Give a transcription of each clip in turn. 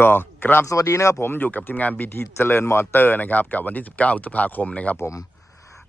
ก็กราบสวัสดีนะครับผมอยู่กับทีมงาน BT เจริญมอเตอร์นะครับกับวันที่ 19พฤษภาคมนะครับผม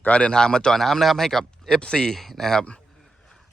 ก็เดินทางมาจาะน้ำนะครับให้กับ FC นะครับ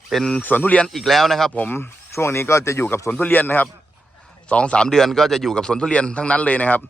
เป็นสวนทุเรียนอีกแล้วนะครับ ผมช่วงนี้ก็จะอยู่กับสวนทุเรียนนะครับสองสามเดือนก็จะอยู่กับสวนทุเรียนทั้งนั้นเลยนะครับ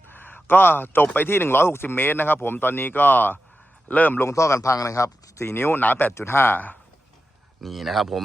ก็จบไปที่ 160 เมตรนะครับ ผมตอนนี้ก็เริ่มลงท่อกันพังนะครับ 4 นิ้วหนา 8.5 นี่นะครับ ผม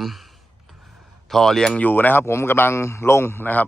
ท่อเรียงอยู่นะครับ ผมกำลังลงนะครับ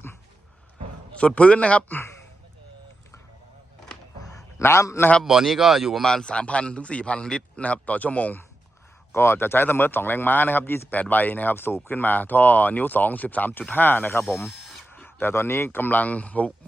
สุดพื้นนะครับ น้ำนะครับบ่อนี้ก็อยู่ประมาณ 3,000ถึง4,000 ลิตรนะครับ ต่อชั่วโมง ก็จะใช้เสมอสองแรงม้านะครับ28ใบนะครับ สูบขึ้นมาท่อนิ้ว 2 13.5 นะครับผม แต่ตอนนี้กำลัง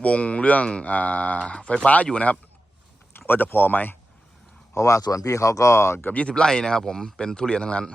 วงเรื่องอไฟฟ้าอยู่นะครับ ว่าจะพอไหม เพราะว่าสวนพี่เขาก็เกือบ20 ไร่นะครับ ผมเป็นทุเรียนทั้งนั้น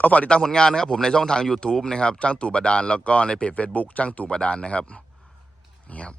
ก็ฝากติดตามผลงานนะครับผมในช่องทาง YouTube นะครับจ้างตู่บาดาลแล้วก็ในเพจ Facebook จ้างตู่บาดาลนะครับนี่ครับ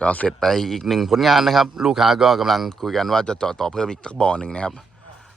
ก็เสร็จไปอีกหนึ่งผลงานนะครับ ลูกค้าก็กำลังคุยกันว่าจะเจาะต่อเพิ่มอีกสักบ่อหนึ่งนะครับ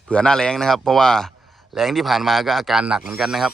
เผื่อหน้าแรงนะครับ เพราะว่าแรงที่ผ่านมาก็อาการหนักเหมือนกันนะครับ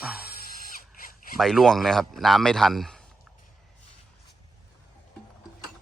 ใบร่วงนะครับ น้ำไม่ทัน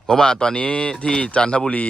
เพราะว่าตอนนี้ที่จันทบุรี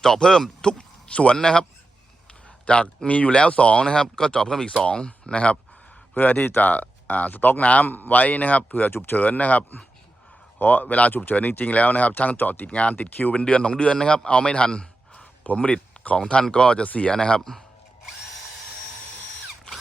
เจาะเพิ่มทุกสวนนะครับ จากมีอยู่แล้วสองนะครับ ก็เจาะเพิ่มอีกสองนะครับ เพื่อที่จะอ่าสต็อกน้ำไว้นะครับเผื่อฉุกเฉินนะครับ เพราะเวลาฉุกเฉินจริง ๆ แล้วนะครับ ช่างเจาะติดงานติดคิวเป็นเดือนของเดือนนะครับ เอาไม่ทันผลผลิตของท่านก็จะเสียนะครับ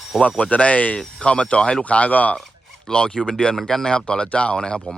เพราะว่ากว่าจะได้เข้ามาเจาะให้ลูกค้าก็รอคิวเป็นเดือนเหมือนกันนะครับ ต่อละเจ้านะครับ ผม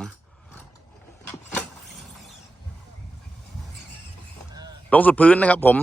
ลงสุดพื้นนะครับผม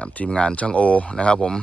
ครับทีมงานช่างโอนะครับ ผม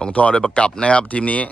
ลงท่อโดยประกับนะครับ ทีมนี้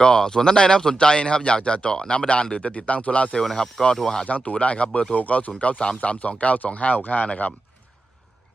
ก็ส่วนท่านใดนะครับสนใจนะครับ อยากจะเจาะน้ำบาดาลหรือจะติดตั้งโซลาเซลล์นะครับ ก็โทรหาช่างตู่ได้ครับ เบอร์โทรก็0 9 3 3 2 9 2 5 6 5นะครับ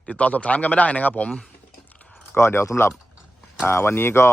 ติดต่อสอบถามกันไม่ได้นะครับ ผม ก็เดี๋ยวสำหรับ อ่า วันนี้ก็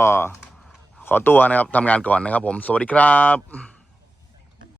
ขอตัวนะครับทำงานก่อนนะครับ ผม สวัสดีครับ